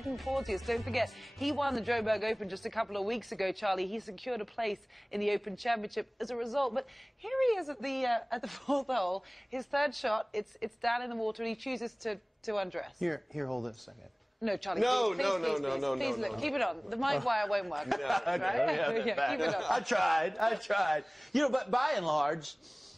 looking forward. Don't forget, he won the Joburg Open just a couple of weeks ago, Charlie. He secured a place in the Open Championship as a result. But here he is at the uh, at the fourth hole. His third shot, it's it's down in the water, and he chooses to to undress. Here, here, hold it a second. No, Charlie. No, please, no, please, no, please, no, please, no, please no, look, no. keep it on. The mic wire won't work. right? Okay, yeah, keep it on. I tried. I tried. You know, but by and large,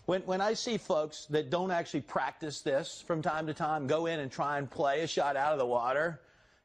when, when I see folks that don't actually practice this from time to time, go in and try and play a shot out of the water,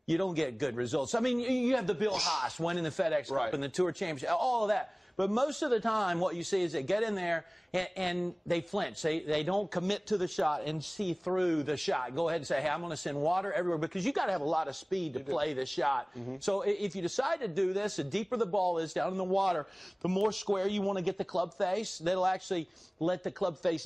you don't get good results. I mean, you, you have the Bill Haas winning the FedEx Right. Cup and the Tour Championship, all of that. But most of the time, what you see is they get in there and, and they flinch. They, they don't commit to the shot and see through the shot. Go ahead and say, hey, I'm going to send water everywhere because you got to have a lot of speed to play this shot. So if you decide to do this, the deeper the ball is down in the water, the more square you want to get the club face. That'll actually let the club face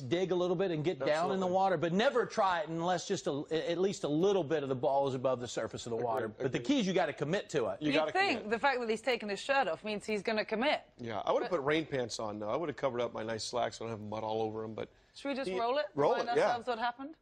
dig a little bit and get down in the water. But never try it unless just a, at least a little bit of the ball is above the surface of the water. But the key is you got to commit to it. You You gotta think commit. the fact that he's taking his shirt off means he's going to commit? Yeah, I would have put rain pants on though. I would have covered up my nice slacks so I don't have mud all over them. But Should we just He- roll it? roll it, yeah. ourselves what happened?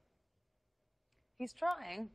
He's trying.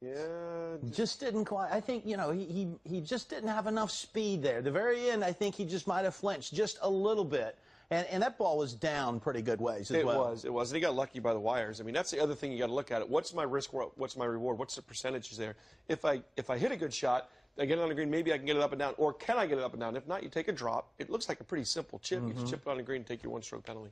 yeah, just didn't quite. I think you know he, he he just didn't have enough speed there. The very end, I think he just might have flinched just a little bit, and and that ball was down pretty good ways as it well. was. It was. And he got lucky by the wires. I mean, that's the other thing you got to look at it. What's my risk? What's my reward? What's the percentages there? If I if I hit a good shot, I get it on the green. Maybe I can get it up and down, or can I get it up and down? If not, you take a drop. It looks like a pretty simple chip. Mm-hmm. just chip it on the green and take your one-stroke penalty.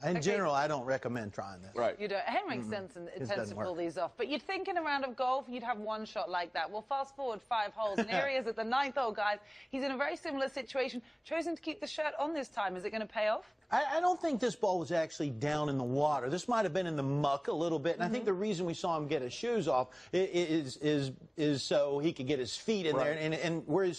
In general, I don't recommend trying this. Right. You don't. It makes sense and it This tends doesn't to pull these off. But you'd think in a round of golf you'd have one shot like that. Well, fast forward five holes, and here he is at the ninth hole, guys. He's in a very similar situation. Chosen to keep the shirt on this time. Is it going to pay off? I, I don't think this ball was actually down in the water. This might have been in the muck a little bit, and I Mm-hmm. think the reason we saw him get his shoes off i- i- is is is so he could get his feet in there, Right. and, and where his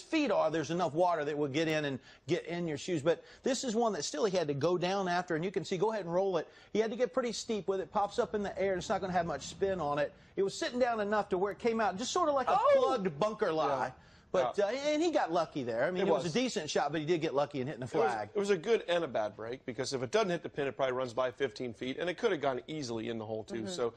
feet are, there's enough water that will get in and get in your shoes. But this is one that still he had to go down after, and you can see. Go ahead and roll it. He had to get pretty steep with it. Pops up in the air, and it's not going to have much spin on it. It was sitting down enough to where it came out just sort of like a Oh! plugged bunker lie. But uh, and he got lucky there. I mean, It it, was. was. a decent shot, but he did get lucky in hitting the It was, flag. it was a good and a bad break because if it doesn't hit the pin, it probably runs by 15 feet, and it could have gone easily in the hole too. So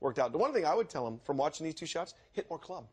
worked out. The one thing I would tell him from watching these two shots: hit more club.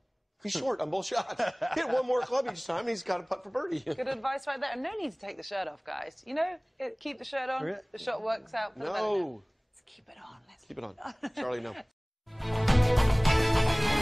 He's short on both shots. hit one more club each time, and he's got a putt for birdie. Good advice right there. And no need to take the shirt off, guys. You know, it- keep the shirt on. The shot works out. For the better. No. Let's keep it on. Let's Keep it on, Charlie. No.